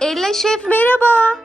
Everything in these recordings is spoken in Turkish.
Ella Şef merhaba.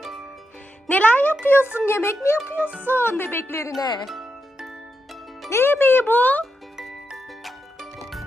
Neler yapıyorsun? Yemek mi yapıyorsun bebeklerine? Ne yemeği bu?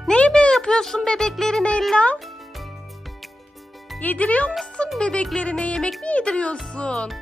Ne yemeği yapıyorsun bebeklerine Ella? Yediriyor musun bebeklerine? Yemek mi yediriyorsun?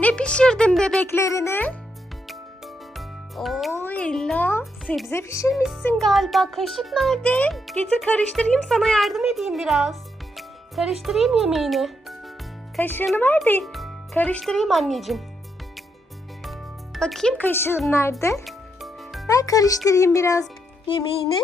Ne pişirdin bebeklerine? Oo Ella, sebze pişirmişsin galiba. Kaşık nerede? Getir karıştırayım sana yardım edeyim biraz. Karıştırayım yemeğini. Kaşığını ver de karıştırayım anneciğim. Bakayım kaşığın nerede? Ver karıştırayım biraz yemeğini.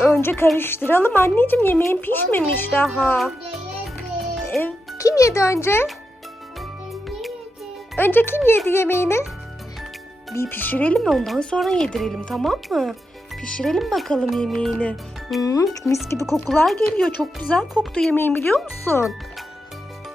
Önce karıştıralım anneciğim yemeğin pişmemiş daha. Kim yedi önce? Önce kim yedi yemeğini? Bir pişirelim ondan sonra yedirelim tamam mı? Pişirelim bakalım yemeğini. Hmm, mis gibi kokular geliyor. Çok güzel koktu yemeğin biliyor musun?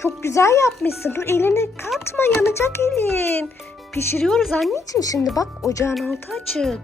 Çok güzel yapmışsın. Dur elini katma yanacak elin. Pişiriyoruz anneciğim şimdi bak ocağın altı açık.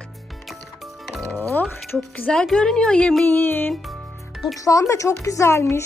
Oh çok güzel görünüyor yemeğin. Mutfağın da çok güzelmiş.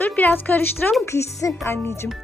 Dur biraz karıştıralım pişsin anneciğim.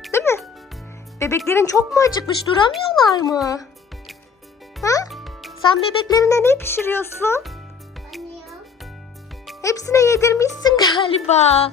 Bebeklerin çok mu acıkmış duramıyorlar mı? Ha? Sen bebeklerine ne pişiriyorsun? Hepsine yedirmişsin galiba.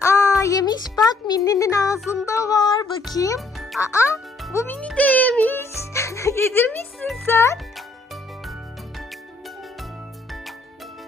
Aa yemiş bak Minni'nin ağzında var bakayım. Aa bu Minni de yemiş. Yedirmişsin sen.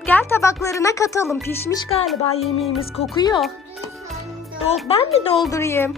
Gel tabaklarına katalım. Pişmiş galiba yemeğimiz kokuyor. Ben mi doldurayım?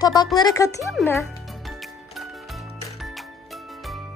Tabaklara katayım mı?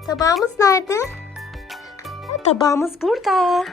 Tabağımız nerede? Ha, tabağımız burada.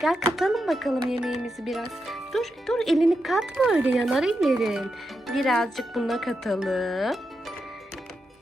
Gel katalım bakalım yemeğimizi biraz. Dur dur elini katma öyle yanar ellerin. Birazcık buna katalım.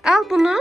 Al bunu.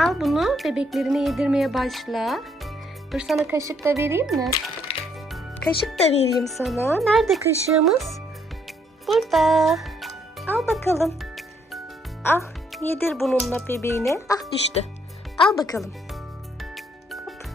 Al bunu bebeklerine yedirmeye başla. Dur sana kaşık da vereyim mi? Kaşık da vereyim sana. Nerede kaşığımız? Burada. Al bakalım. Al yedir bununla bebeğine. Ah düştü. Al bakalım. Hop.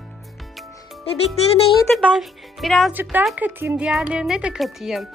Bebeklerine yedir ben birazcık daha katayım. Diğerlerine de katayım.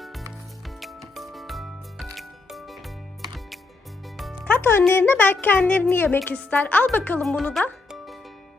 Kat önlerine belki kendilerini yemek ister. Al bakalım bunu da.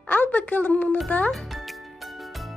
Al bakalım bunu da.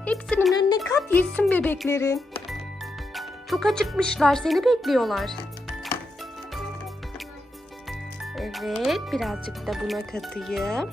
Hepsinin önüne kat yesin bebeklerin. Çok acıkmışlar seni bekliyorlar. Evet, birazcık da buna katayım.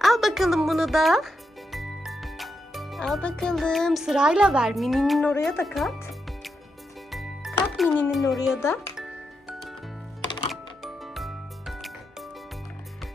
Al bakalım bunu da. Al bakalım. Sırayla ver. Mini'nin oraya da kat. Kat Mini'nin oraya da.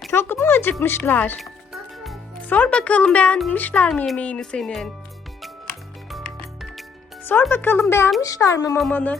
Çok mu acıkmışlar? Sor bakalım beğenmişler mi yemeğini senin? Sor bakalım beğenmişler mi mamanı?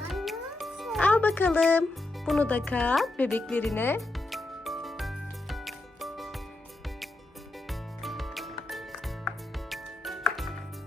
Al bakalım. Bunu da kat bebeklerine.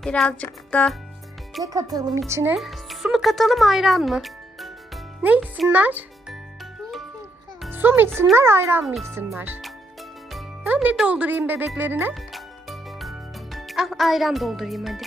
Birazcık da ne katalım içine? Su mu katalım ayran mı? Ne içsinler? Su mu içsinler ayran mı içsinler? Ha, ne doldurayım bebeklerine? Al ayran doldurayım hadi.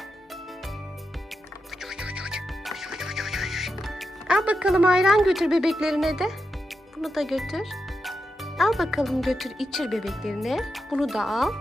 Al bakalım ayran götür bebeklerine de. Bunu da götür. Al bakalım götür içir bebeklerine. Bunu da al.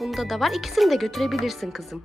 Bunda da var. İkisini de götürebilirsin kızım.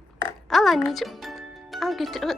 Al anneciğim. Al götür.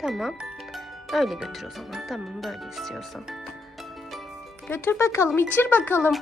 Tamam. Öyle götür o zaman. Tamam böyle istiyorsan. Götür bakalım. içir bakalım.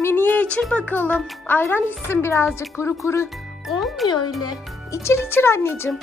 Miniye içir bakalım. Ayran içsin birazcık. Kuru kuru. Olmuyor öyle. İçir içir anneciğim.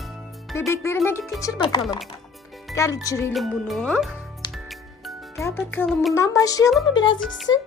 Bebeklerine git içir bakalım. Gel içirelim bunu. Gel bakalım. Bundan başlayalım mı? Biraz içsin.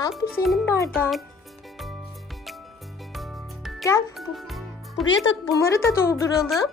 Al bu senin bardağın. Gel bu, buraya da bunları da dolduralım.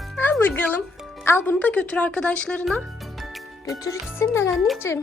Al bakalım. Al bunu da götür arkadaşlarına. Götür içsinler anneciğim.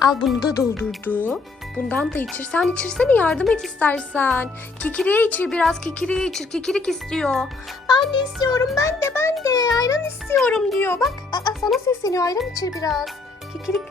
Al bunu da doldurdu. Bundan da içir. Sen içirsene yardım et istersen. Kikiriye içir biraz. Kikiriye içir. Kikirik istiyor. Ben de istiyorum. Ben de ben de. Ayran istiyorum. istiyor. Bak aa, sana sesleniyor. Ayran içir biraz. Kikirik,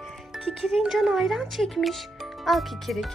Kikirik'in canı ayran çekmiş. Al Kikirik.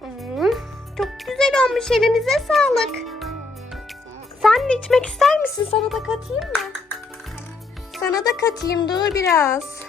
Hmm, çok güzel olmuş. Elinize sağlık. Sen de içmek ister misin? Sana da katayım mı? Sana da katayım. Dur biraz.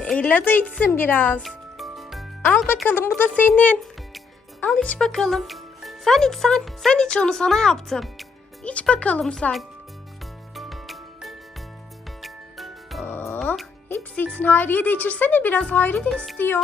Ella da içsin biraz. Al bakalım bu da senin. Al iç bakalım. Sen iç sen. Sen iç onu sana yaptım. İç bakalım sen. Oh, hepsi içsin. Hayriye de içirsene biraz. Hayri de istiyor.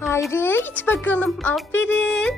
Hayri iç bakalım. Aferin.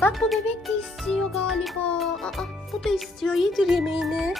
Bak bu bebek de istiyor galiba. Aa, bu da istiyor. Yedir yemeğini.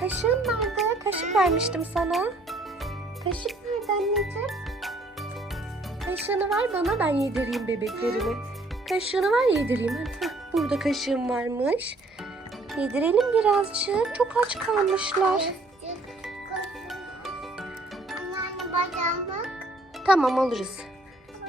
Kaşığın nerede? Kaşık vermiştim sana. Kaşık nerede anneciğim? Kaşığını ver bana ben yedireyim bebeklerimi. Kaşığını ver yedireyim. Heh, burada kaşığım varmış. Yedirelim birazcık. Çok aç kalmışlar. Tamam alırız.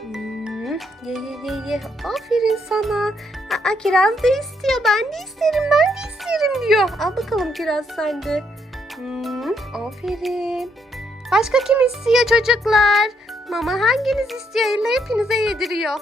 Hmm, ye ye ye ye. Aferin sana. Aa, kiraz da istiyor. Ben de isterim ben de isterim diyor. Al bakalım kiraz sen de. Hmm, aferin. Başka kim istiyor çocuklar? Mama hanginiz istiyor? Ella hepinize yediriyor.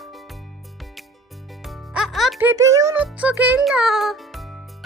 Aa Pepe'yi unuttuk Ella.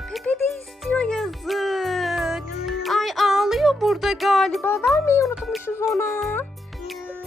Pepe de istiyor yazık. Ay ağlıyor burada galiba. Vermeyi unutmuşuz ona.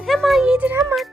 Hemen yedir hemen.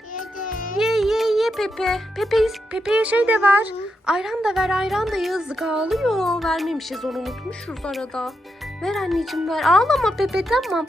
Ye ye ye Pepe. Pepe Pepe'ye şey de ver. Ayran da ver ayran da yazık ağlıyor. Vermemişiz onu unutmuşuz arada. Ver anneciğim ver. Ağlama Pepe tamam.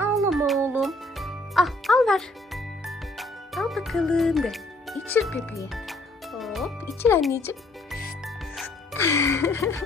Ağlama oğlum. Ah al ver. Al bakalım de. İçir Pepe'ye. Hop içir anneciğim.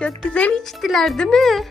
Çok güzel içtiler değil mi?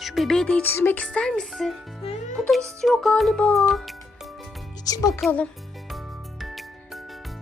Şu bebeği de içirmek ister misin? Bu da istiyor galiba. İçir bakalım.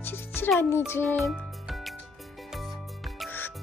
İçir içir anneciğim.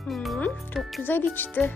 Hmm, çok güzel içti.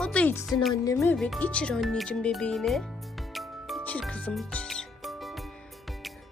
O da içsin annem evet. İçir anneciğim bebeğine. İçir kızım içir.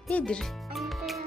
Yedir.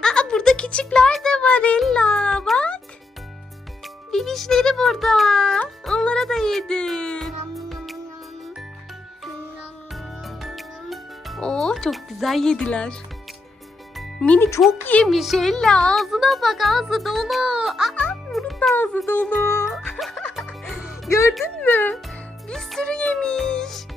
Aa burada küçükler de var Ella bak. Bibişleri burada. Onlara da yedir. Oo Oh, çok güzel yediler. Mini çok yemiş Ella. Ağzına bak ağzı dolu. Aa bunun da ağzı dolu. Gördün mü?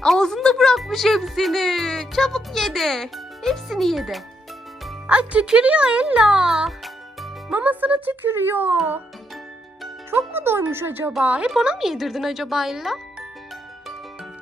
Ağzında bırakmış hepsini. Çabuk yedi. Hepsini yedi. Ay tükürüyor Ella. Mamasına tükürüyor. Çok mu doymuş acaba? Hep ona mı yedirdin acaba Ella?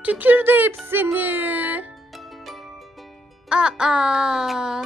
Tükürdü hepsini. Aa.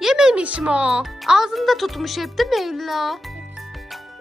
Yememiş mi o? Ağzında tutmuş hep değil mi Ella?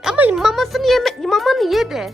Ama mamasını yeme mamanı ye de.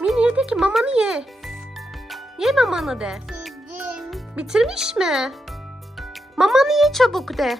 Mini yedi ki mamanı ye. Ye mamanı de. Yedim. Bitirmiş mi? Mamanı ye çabuk de.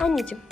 Anneciğim.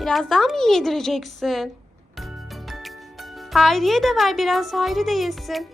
Biraz daha mı yedireceksin? Hayriye de ver biraz Hayri de yesin.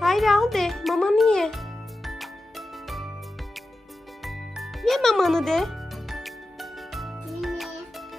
Hayri al de mamanı ye. Ye mamanı de. Mini.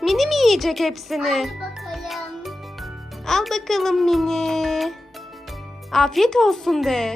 Mini mi yiyecek hepsini? Hadi bakalım. Al bakalım Mini. Afiyet olsun de.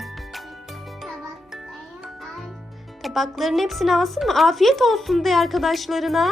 Tabakların hepsini alsın mı? Afiyet olsun de arkadaşlarına.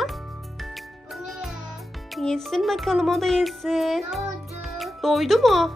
Bu ne? Yesin bakalım o da yesin. Doğdu. Doydu mu?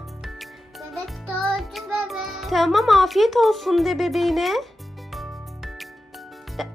Bebek doğdu bebek. Tamam afiyet olsun de bebeğine.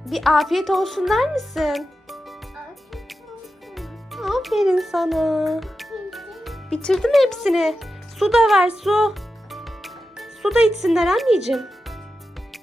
Bir afiyet olsun der misin? Aferin sana. Bitirdim hepsini. Su da ver su. Su da içsinler anneciğim.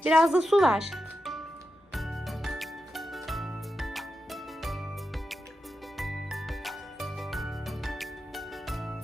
Biraz da su ver.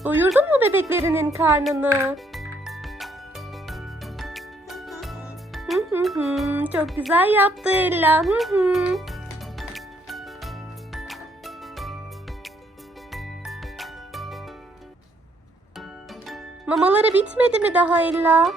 Doyurdun mu bebeklerinin karnını? Çok güzel yaptı Ella. Mamaları bitmedi mi daha Ella?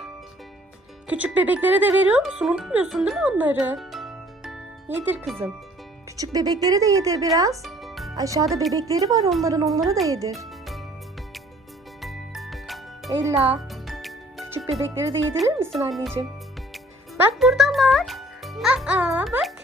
Küçük bebeklere de veriyor musun? Unutmuyorsun değil mi onları? Yedir kızım. Küçük bebeklere de yedir biraz. Aşağıda bebekleri var onların onları da yedir. Ella. Küçük bebekleri de yedirir misin anneciğim? Bak buradalar. Aa bak.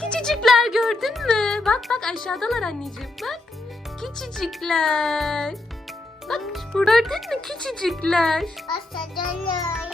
Küçücükler gördün mü? Bak bak aşağıdalar anneciğim. Bak. Küçücükler. Bak gördün mü küçücükler? Aşağıda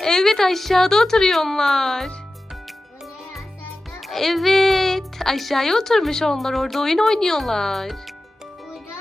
Evet aşağıda oturuyorlar. Evet aşağıya oturmuş onlar orada oyun oynuyorlar. Burada.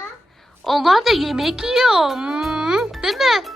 Onlar da yemek yiyor. Hmm, değil mi?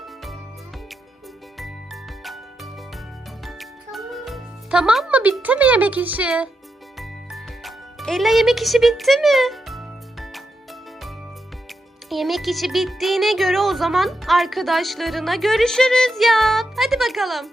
Tamam. Mı? Bitti mi yemek işi? Ella yemek işi bitti mi? Yemek işi bittiğine göre o zaman arkadaşlarına görüşürüz ya. Hadi bakalım.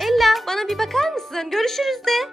Ella bana bir bakar mısın? Görüşürüz de.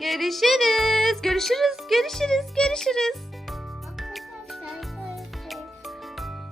Görüşürüz. Görüşürüz. Görüşürüz. Görüşürüz.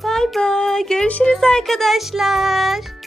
Bay bay. Görüşürüz arkadaşlar.